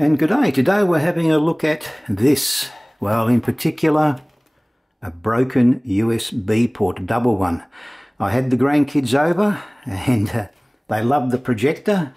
And good day. Today we're having a look at this. Well, in particular, a broken USB port, double one. I had the grandkids over and uh, they loved the projector.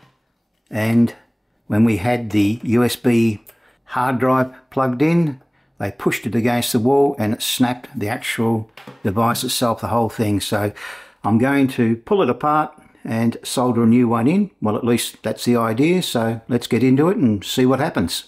And when we had the USB hard drive plugged in, they pushed it against the wall and it snapped the actual device itself, the whole thing. So I'm going to pull it apart and solder a new one in. Well, at least that's the idea. So let's get into it and see what happens.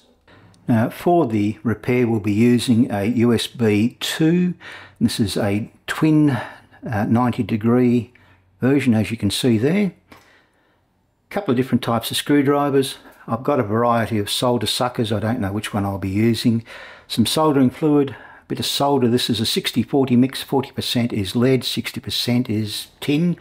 Now for the repair we'll be using a USB 2. This is a twin uh, 90 degree version as you can see there. A couple of different types of screwdrivers. I've got a variety of solder suckers. I don't know which one I'll be using. Some soldering fluid, a bit of solder. This is a 60-40 mix. 40% is lead, 60% is tin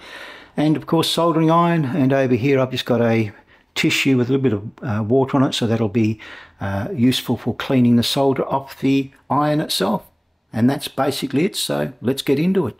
and of course soldering iron. And over here I've just got a tissue with a little bit of uh, water on it. So that'll be uh, useful for cleaning the solder off the iron itself. And that's basically it. So let's get into it.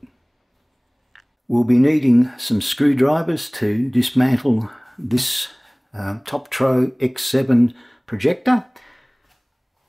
We'll be needing some screwdrivers to dismantle this uh, Toptro X7 projector.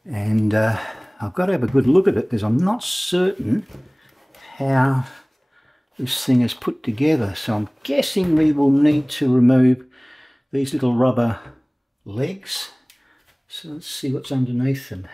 And uh, I've got to have a good look at it because I'm not certain how this thing is put together. So I'm guessing we will need to remove these little rubber legs. So let's see what's underneath them.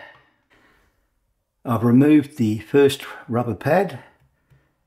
I've removed the first rubber pad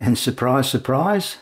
and surprise, surprise,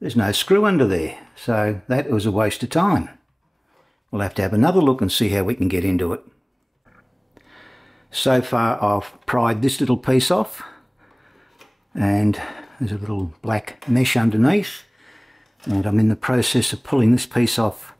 there's no screw under there. So that was a waste of time. We'll have to have another look and see how we can get into it. So far I've pried this little piece off and there's a little black mesh underneath and I'm in the process of pulling this piece off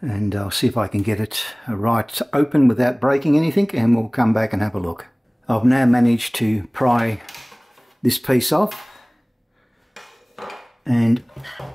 and I'll see if I can get it right open without breaking anything and we'll come back and have a look. I've now managed to pry this piece off and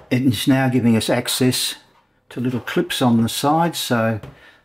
it's now giving us access to little clips on the side so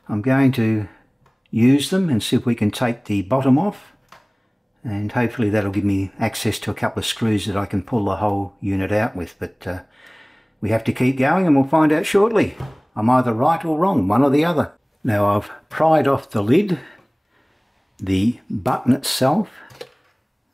I'm going to use them and see if we can take the bottom off and hopefully that'll give me access to a couple of screws that I can pull the whole unit out with. But uh, we have to keep going and we'll find out shortly. I'm either right or wrong one or the other. Now I've pried off the lid the button itself.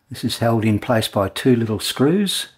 This is held in place by two little screws.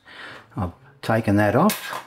I've taken that off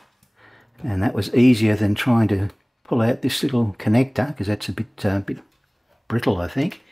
and that was easier than trying to pull out this little connector because that's a bit, uh, bit brittle I think.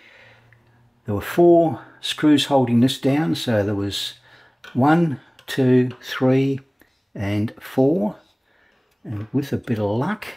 There were four screws holding this down. So there was one two three and four. And with a bit of luck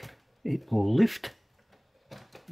it will lift.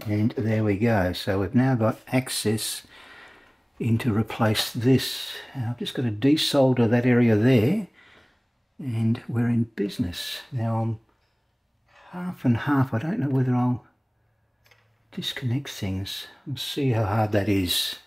And there we go. So we've now got access in to replace this. I've just got to desolder that area there. And we're in business. Now I'm half and half. I don't know whether I'll disconnect things we'll see how hard that is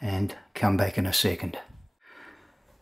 and come back in a second.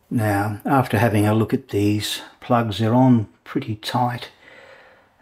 Now, after having a look at these plugs, they're on pretty tight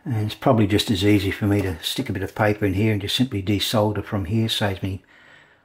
and it's probably just as easy for me to stick a bit of paper in here and just simply desolder from here, saves me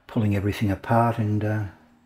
pulling everything apart and uh,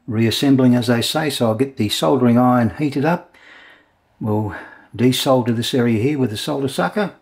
reassembling as they say. So I'll get the soldering iron heated up, we'll desolder this area here with a solder sucker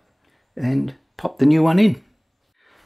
and pop the new one in.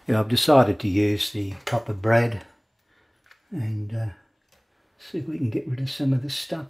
Yeah, I've decided to use the copper braid and uh, see if we can get rid of some of this stuff.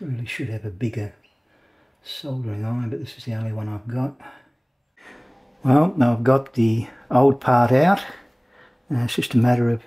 Really should have a bigger soldering iron, but this is the only one I've got. Well, now I've got the old part out. It's just a matter of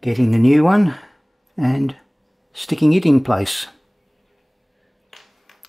getting the new one and sticking it in place.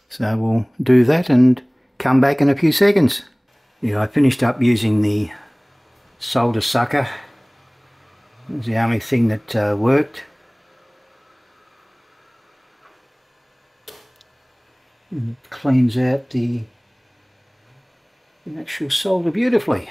So we'll do that and come back in a few seconds. Yeah, I finished up using the solder sucker. It was the only thing that uh, worked. And it cleans out the, the actual solder beautifully.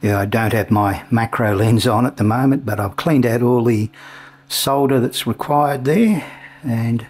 Yeah I don't have my macro lens on at the moment but I've cleaned out all the solder that's required there. And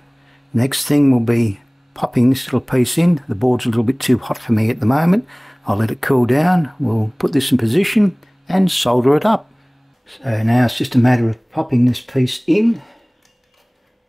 next thing will be popping this little piece in. The board's a little bit too hot for me at the moment I'll let it cool down. We'll put this in position and solder it up. So now it's just a matter of popping this piece in.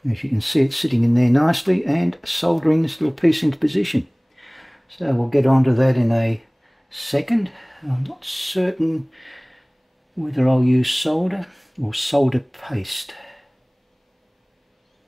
As you can see it's sitting in there nicely and soldering this little piece into position. So we'll get onto that in a second. I'm not certain whether I'll use solder or solder paste.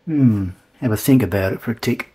Hmm, have a think about it for a tick.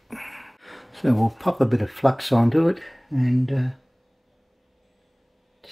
So we'll pop a bit of flux onto it and uh,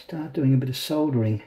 start doing a bit of soldering.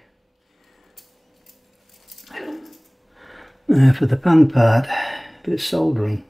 Now for the fun part, a bit of soldering.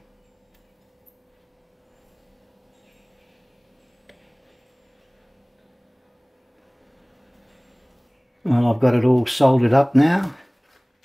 Well, I've got it all soldered up now.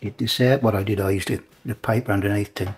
Get this out. What I did, I used the paper underneath to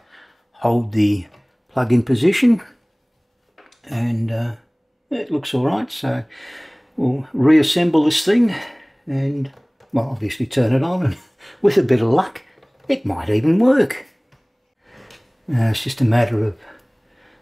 hold the plug in position. And uh, it looks all right. So we'll reassemble this thing and, well, obviously turn it on. And with a bit of luck, it might even work. Uh, it's just a matter of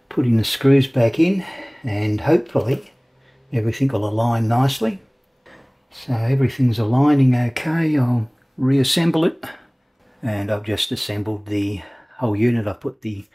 putting the screws back in and hopefully everything will align nicely. So everything's aligning okay. I'll reassemble it. And I've just assembled the whole unit. I put the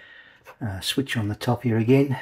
uh, switch on the top here again.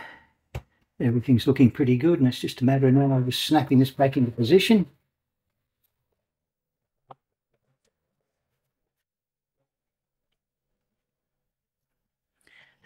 Everything's looking pretty good and it's just a matter of now just snapping this back into position.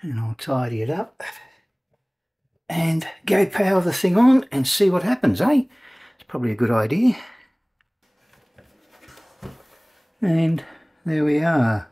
And I'll tidy it up and go power the thing on and see what happens, eh? It's probably a good idea. And there we are.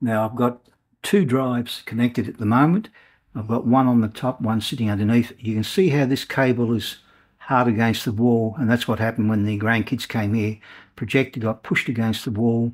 Now I've got two drives connected at the moment. I've got one on the top, one sitting underneath. You can see how this cable is hard against the wall and that's what happened when the grandkids came here. Projector got pushed against the wall,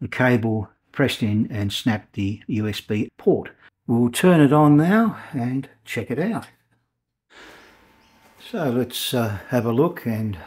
the cable pressed in and snapped the USB port. We'll turn it on now and check it out. So let's uh, have a look and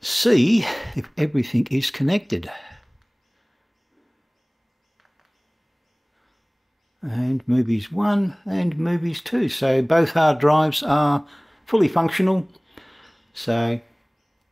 see if everything is connected. And movies 1 and movies 2 so both hard drives are fully functional. So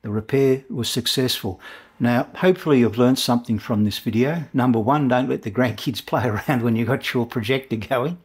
the repair was successful. Now hopefully you've learned something from this video. Number one don't let the grandkids play around when you've got your projector going.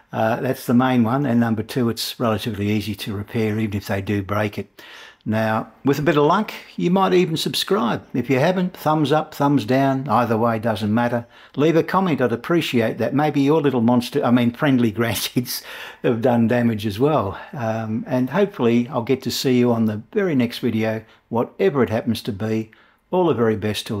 Uh, that's the main one. And number two it's relatively easy to repair even if they do break it now, with a bit of luck, you might even subscribe. If you haven't, thumbs up, thumbs down, either way doesn't matter. Leave a comment, I'd appreciate that. Maybe your little monster, I mean friendly grandkids have done damage as well. Um, and hopefully I'll get to see you on the very next video, whatever it happens to be. All the very best till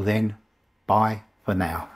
then. Bye for now.